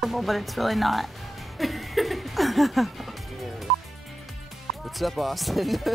horrible, but it's really not. What's up, Austin?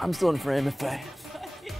I'm still in frame if I.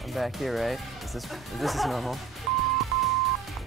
I'm back here, right? Is this, this is normal?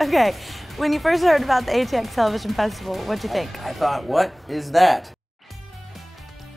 Okay, when you first heard about the ATX Television Festival, what'd you think? I thought, what is that?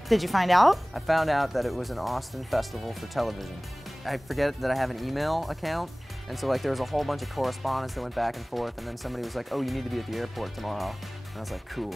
Did you find out? I found out that it was an Austin festival for television. I forget that I have an email account, and so like there was a whole bunch of correspondence that went back and forth, and then somebody was like, oh, you need to be at the airport tomorrow. And I was like, cool.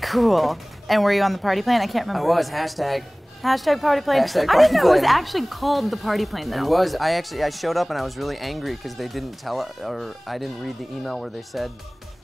Cool. and were you on the party plane? I can't remember. I was, hashtag. Hashtag party plane. Hashtag party I didn't know it was actually called the party plane though. It was. I actually, I showed up and I was really angry because they didn't tell, or I didn't read the email where they said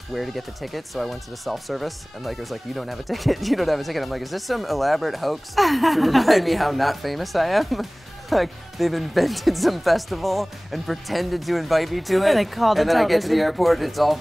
where to get the tickets. So I went to the self-service and like it was like, you don't have a ticket, you don't have a ticket. I'm like, is this some elaborate hoax to remind me how not famous I am? Like they've invented some festival and pretended to invite me to it. And they called and it then I get to the airport and it's all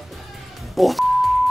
bull.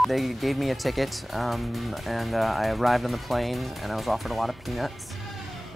They gave me a ticket um, and uh, I arrived on the plane and I was offered a lot of peanuts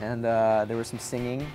and uh, there was some singing.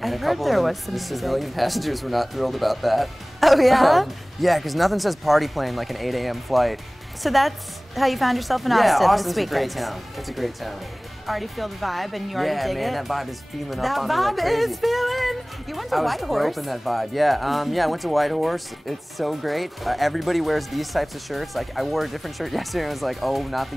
I And a heard couple there of was some The civilian passengers were not thrilled about that. Oh yeah? Um, yeah, because nothing says party plane like an 8 a.m. flight. So that's how you found yourself in yeah, Austin Austin's this a great town. It's a great town. Already feel the vibe and you already yeah, dig man, it? that vibe is feeling up That on me like vibe crazy. is feeling. You went to I was Whitehorse. groping that vibe. Yeah, um, yeah. I went to Whitehorse. It's so great. Uh, everybody wears these types of shirts. Like I wore a different shirt yesterday. and I was like, oh, not the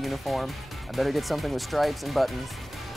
uniform. I better get something with stripes and buttons.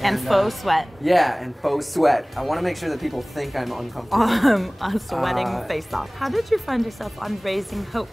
and uh, faux sweat. Yeah, and faux sweat. I want to make sure that people think I'm uncomfortable. Um, a sweating Uh, face off. How did you find yourself on Raising Hope?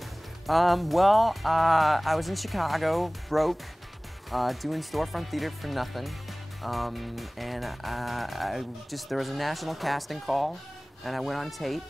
Um, well, uh, I was in Chicago, broke, uh, doing storefront theater for nothing. Um, and uh, I just, there was a national casting call, and I went on tape,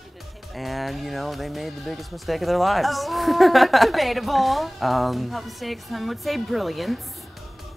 and you know, they made the biggest mistake of their lives. Oh, debatable. Um, Some some would say brilliance.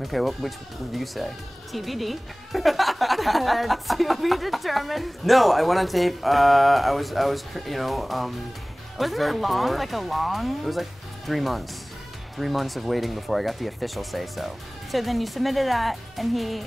okay, what, which would you say? TBD. to be determined. No, I went on tape. Uh, I was, I was, you know, um, Wasn't it long? Like a long? It was like three months. Three months of waiting before I got the official say so. So then you submitted that, and he,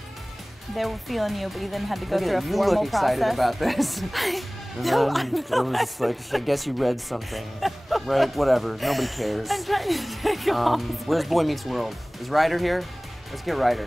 they were feeling you, but you then had to go Look through a at you formal look excited process. about this. And No, then I was just like, I guess you read something. Right, whatever. Nobody cares. I'm trying to take Um, where's Boy Meets World? Is Rider here? Let's get Rider.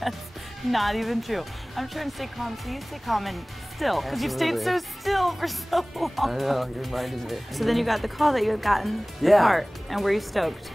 That's not even true. I'm trying to stay calm, so you stay calm and still, because you've stayed so still for so long. I know, you reminded me. So then you got the call that you had gotten the Yeah. part, and were you stoked?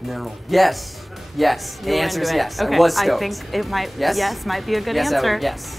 No. Yes. Yes. The You were answer is yes. Okay. I was stoked. I think it might. Yes? Yes, might be a good yes, answer. would- yes.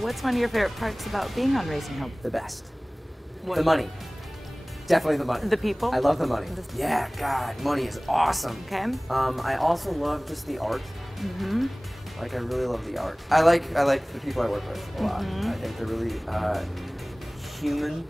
What's one of your favorite parts about being on Raising Hope? The best. What- The money. Definitely the money. The people. I love the money. The- Yeah, God, money is awesome. Okay. Um, I also love just the art. Mm-hmm. Like I really love the art. I like I like the people I work with a lot. Mm-hmm. I think they're really uh, human.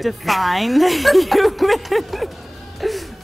Define human.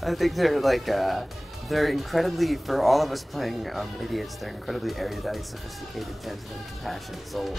I think they're like uh, they're incredibly for all of us playing um, idiots. They're incredibly erudite, sophisticated, gentle, and compassionate souls.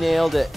Nailed it.